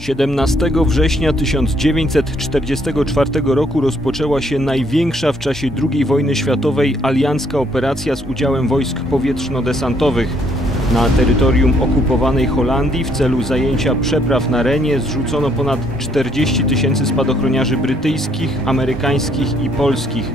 17 września 1944 roku rozpoczęła się największa w czasie II wojny światowej aliancka operacja z udziałem wojsk powietrzno-desantowych. Na terytorium okupowanej Holandii w celu zajęcia przepraw na Renie zrzucono ponad 40 tysięcy spadochroniarzy brytyjskich, amerykańskich i polskich.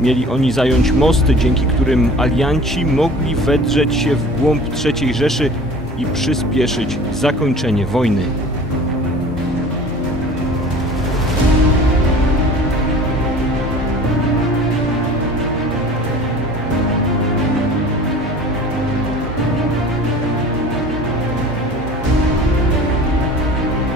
Mieli oni zająć mosty, dzięki którym alianci mogli wedrzeć się w głąb III Rzeszy i przyspieszyć zakończenie wojny.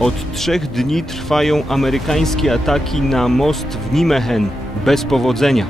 Od trzech dni trwają amerykańskie ataki na most w Nimehen bez powodzenia.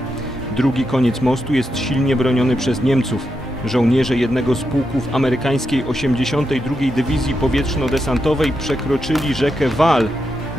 Drugi koniec mostu jest silnie broniony przez Niemców. Żołnierze jednego z pułków amerykańskiej 82. Dywizji Powietrzno-Desantowej przekroczyli rzekę Wal,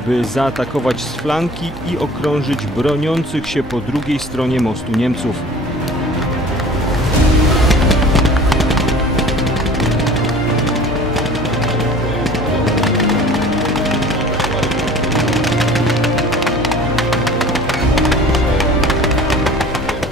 by zaatakować z flanki i okrążyć broniących się po drugiej stronie mostu Niemców.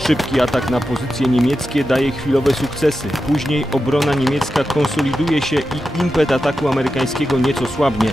Szybki atak na pozycje niemieckie daje chwilowe sukcesy. Później obrona niemiecka konsoliduje się i impet ataku amerykańskiego nieco słabnie.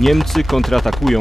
Niemcy kontratakują.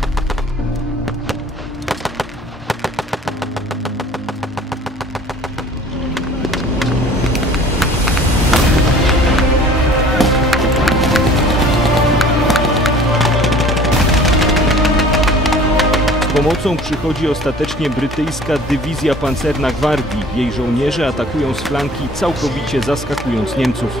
Pomocą przychodzi ostatecznie brytyjska dywizja pancerna gwardii. Jej żołnierze atakują z flanki, całkowicie zaskakując Niemców.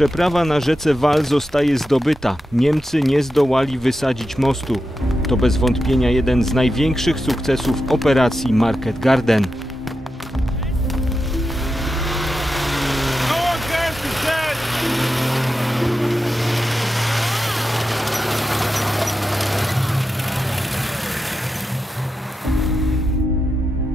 Przeprawa na rzece Wal zostaje zdobyta. Niemcy nie zdołali wysadzić mostu. To bez wątpienia jeden z największych sukcesów operacji Market Garden.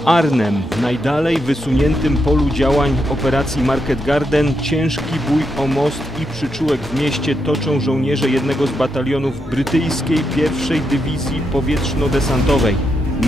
W Arnhem, najdalej wysuniętym polu działań operacji Market Garden, ciężki bój o most i przyczółek w mieście toczą żołnierze jednego z batalionów brytyjskiej pierwszej dywizji powietrzno-desantowej.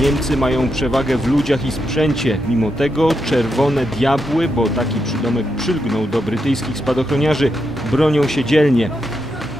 Niemcy mają przewagę w ludziach i sprzęcie, mimo tego czerwone diabły, bo taki przydomek przylgnął do brytyjskich spadochroniarzy, bronią się dzielnie.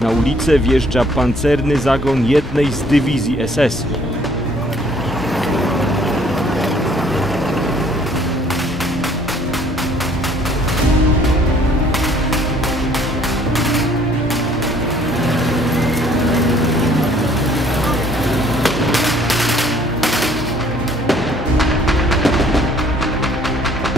Na ulicę wjeżdża pancerny zagon jednej z dywizji SS.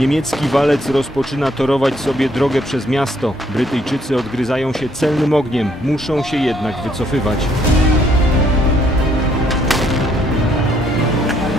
Niemiecki walec rozpoczyna torować sobie drogę przez miasto. Brytyjczycy odgryzają się celnym ogniem, muszą się jednak wycofywać.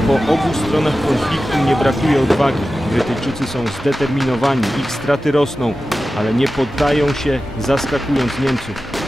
Po obu stronach konfliktu nie brakuje odwagi. Brytyjczycy są zdeterminowani, ich straty rosną, ale nie poddają się, zaskakując Niemców.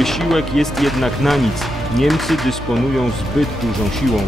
Wysiłek jest jednak na nic. Niemcy dysponują zbyt dużą siłą.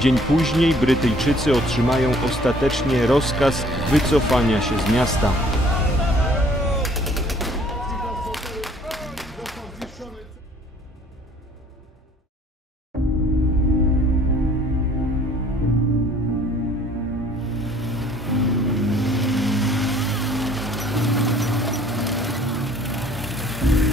Dzień później Brytyjczycy otrzymają ostatecznie rozkaz wycofania się z miasta.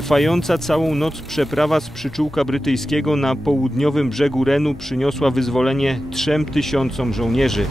Trwająca całą noc przeprawa z przyczółka brytyjskiego na południowym brzegu Renu przyniosła wyzwolenie trzem tysiącom żołnierzy.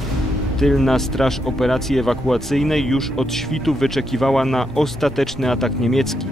Tylna straż operacji ewakuacyjnej już od świtu wyczekiwała na ostateczny atak niemiecki.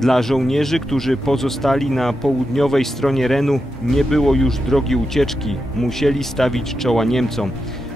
Dla żołnierzy, którzy pozostali na południowej stronie Renu, nie było już drogi ucieczki, musieli stawić czoła Niemcom.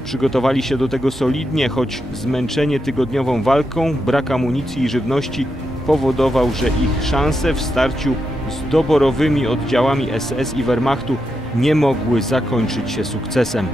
Przygotowali się do tego solidnie, choć zmęczenie tygodniową walką, brak amunicji i żywności powodował, że ich szanse w starciu z doborowymi oddziałami SS i Wehrmachtu nie mogły zakończyć się sukcesem.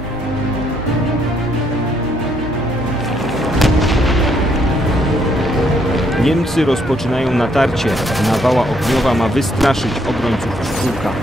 Niemcy rozpoczynają natarcie. Nawała ogniowa ma wystraszyć obrońców Pszczółka.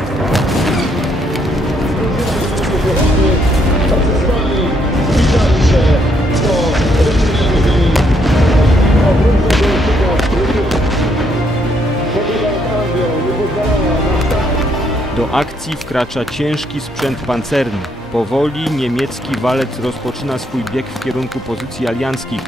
Do akcji wkracza ciężki sprzęt pancerny. Powoli niemiecki walec rozpoczyna swój bieg w kierunku pozycji alianckich.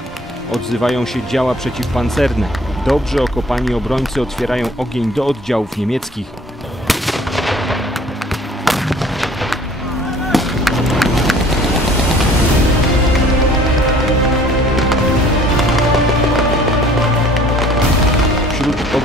Odzywają się działa przeciwpancerne. Dobrze okopani obrońcy otwierają ogień do oddziałów niemieckich.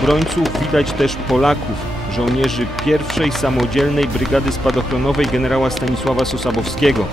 Obrońców widać też Polaków, żołnierzy pierwszej samodzielnej brygady spadochronowej generała Stanisława Sosabowskiego.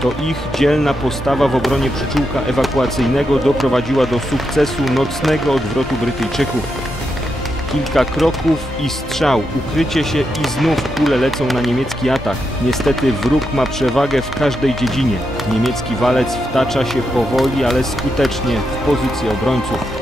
To ich dzielna postawa w obronie przyczółka ewakuacyjnego doprowadziła do sukcesu nocnego odwrotu Brytyjczyków. Kilka kroków i strzał, ukrycie się i znów kule lecą na niemiecki atak. Niestety wróg ma przewagę w każdej dziedzinie. Niemiecki walec wtacza się powoli, ale skutecznie w pozycję obrońców.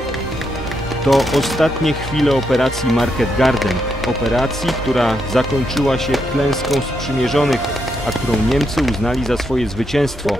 To ostatnie chwile operacji Market Garden. Operacji, która zakończyła się klęską sprzymierzonych, a którą Niemcy uznali za swoje zwycięstwo.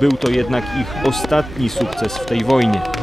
Był to jednak ich ostatni sukces w tej wojnie.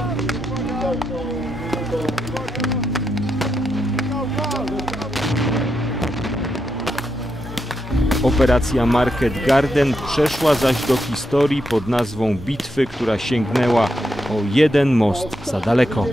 Operacja Market Garden przeszła zaś do historii pod nazwą bitwy, która sięgnęła o jeden most za daleko.